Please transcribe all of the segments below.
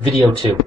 Video 2.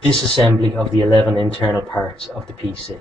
Disassembly of the 11 internal parts of the PC.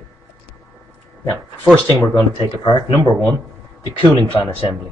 Now, first thing we're going to take apart, number one, the cooling fan assembly.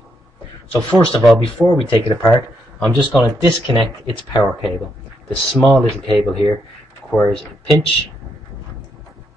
So first of all, before we take it apart, I'm just going to disconnect its power cable. The small little cable here requires a pinch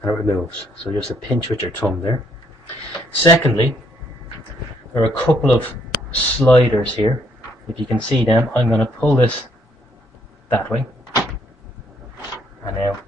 and it removes. So just a pinch with your thumb there. Secondly, there are a couple of sliders here. If you can see them, I'm going to pull this that way.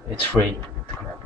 It's free to come out.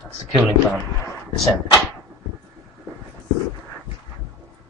That's the cooling fan assembly.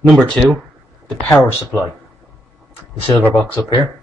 Number two, the power supply. The silver box up here.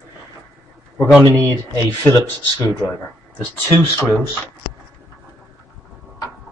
We're going to need a Phillips screwdriver. There's two screws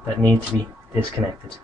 that need to be disconnected.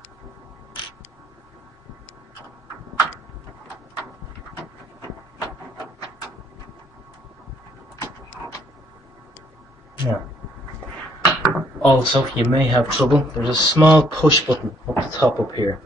Now, Oh, also you may have trouble. There's a small push button up the top up here.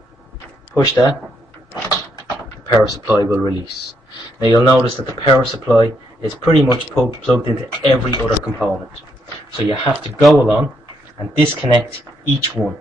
Push that, the power supply will release. Now you'll notice that the power supply is pretty much plugged into every other component. So you have to go along and disconnect each one.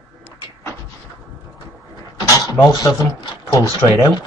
Most of them pull straight out.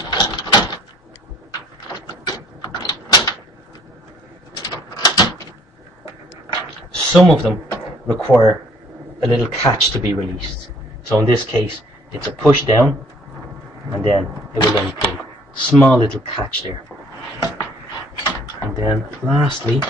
Some of them require a little catch to be released. So in this case, it's a push down and then it will pull. Small little catch there. And then lastly,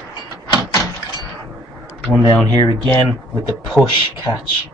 one down here again with the push catch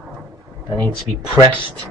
that needs to be pressed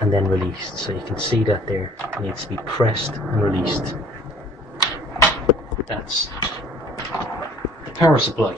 and then released. So you can see that there needs to be pressed and released. That's the power supply.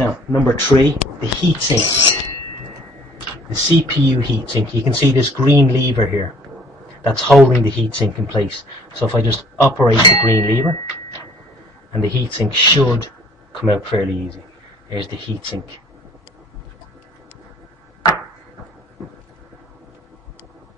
Now, number three, the heatsink. The CPU heatsink. You can see this green lever here that's holding the heatsink in place. So if I just operate the green lever, and the heatsink should come out fairly easy. There's the heatsink.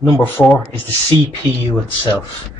Number four is the CPU itself.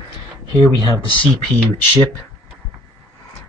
Here we have the CPU chip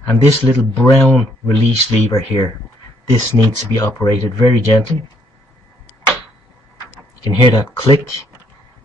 and this little brown release lever here. This needs to be operated very gently. You can hear that click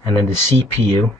and then the CPU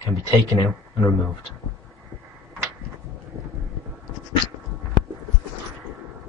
can be taken out and removed.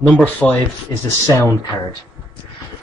Number five is the sound card.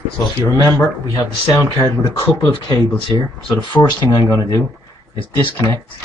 So if you remember, we have the sound card with a couple of cables here. So the first thing I'm going to do is disconnect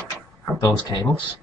those cables.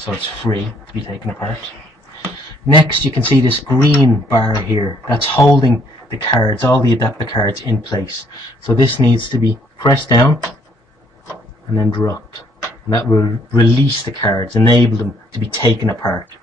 So it's free to be taken apart. Next, you can see this green bar here. That's holding the cards, all the adapter cards in place. So this needs to be pressed down and then dropped. And that will release the cards, enable them to be taken apart.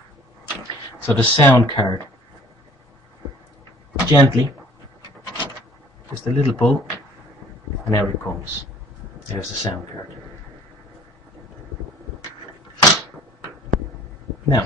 So the sound card, gently, just a little pull, and out it comes. There's the sound card. Now,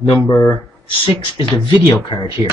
number six is the video card here.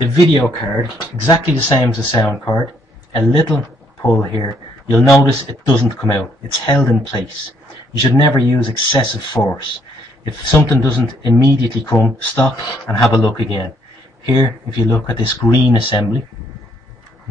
The video card, exactly the same as the sound card, a little pull here. You'll notice it doesn't come out. It's held in place. You should never use excessive force. If something doesn't immediately come, stop and have a look again. Here, if you look at this green assembly,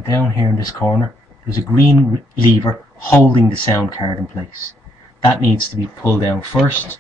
down here in this corner, there's a green lever holding the sound card in place. That needs to be pulled down first,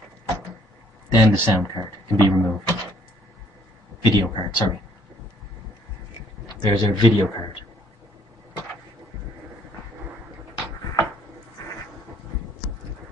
then the sound card can be removed. Video card, sorry. There's our video card.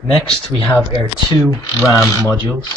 Next, we have our two RAM modules,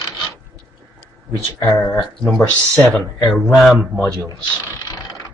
which are number seven, our RAM modules.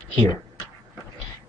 Here.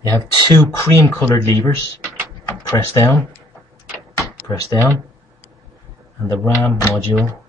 You have two cream colored levers. Press down, press down, and the RAM module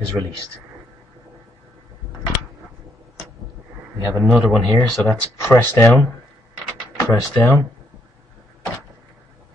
is released. We have another one here, so that's press down, press down,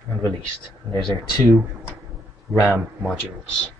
and released. And there's our two RAM modules.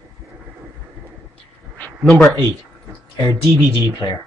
Number 8, our DVD player.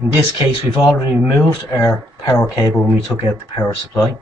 In this case, we've already removed our power cable when we took out the power supply.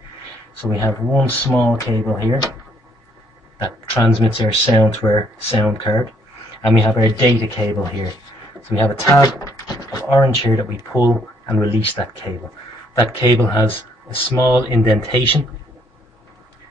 So we have one small cable here, that transmits our sound to our sound card. And we have our data cable here. So we have a tab of orange here that we pull and release that cable. That cable has a small indentation.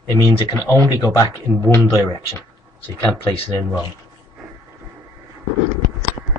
It means it can only go back in one direction. So you can't place it in wrong.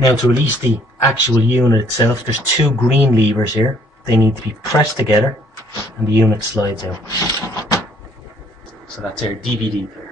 Now to release the actual unit itself, there's two green levers here. They need to be pressed together and the unit slides out. So that's our DVD player.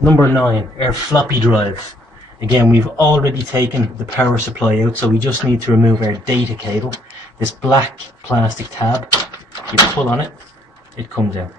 Number nine, our floppy drive. Again, we've already taken the power supply out, so we just need to remove our data cable. This black plastic tab, you pull on it, it comes out.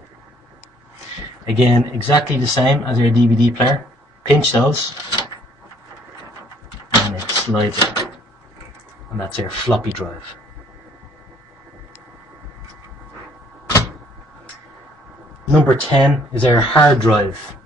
Again, exactly the same as our DVD player. Pinch those, and it slides out. And that's our floppy drive. Number 10 is our hard drive.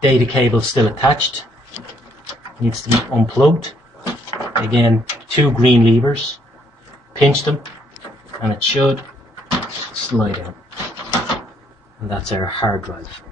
Data cable still attached. Needs to be unplugged. Again, two green levers. Pinch them and it should slide out. And that's our hard drive.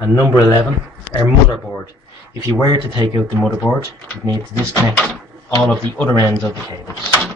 And number 11, our motherboard. If you were to take out the motherboard, you'd need to disconnect all of the other ends of the cables.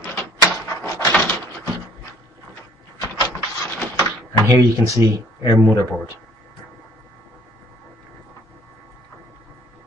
Here you can see our motherboard.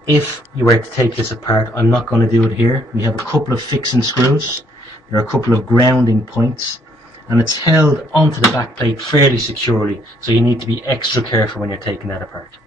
If you were to take this apart, I'm not going to do it here. We have a couple of fixing screws. There are a couple of grounding points and it's held onto the back plate fairly securely so you need to be extra careful when you're taking that apart.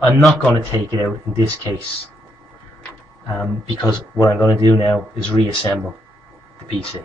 I'm not going to take it out in this case um, because what I'm going to do now is reassemble the PC.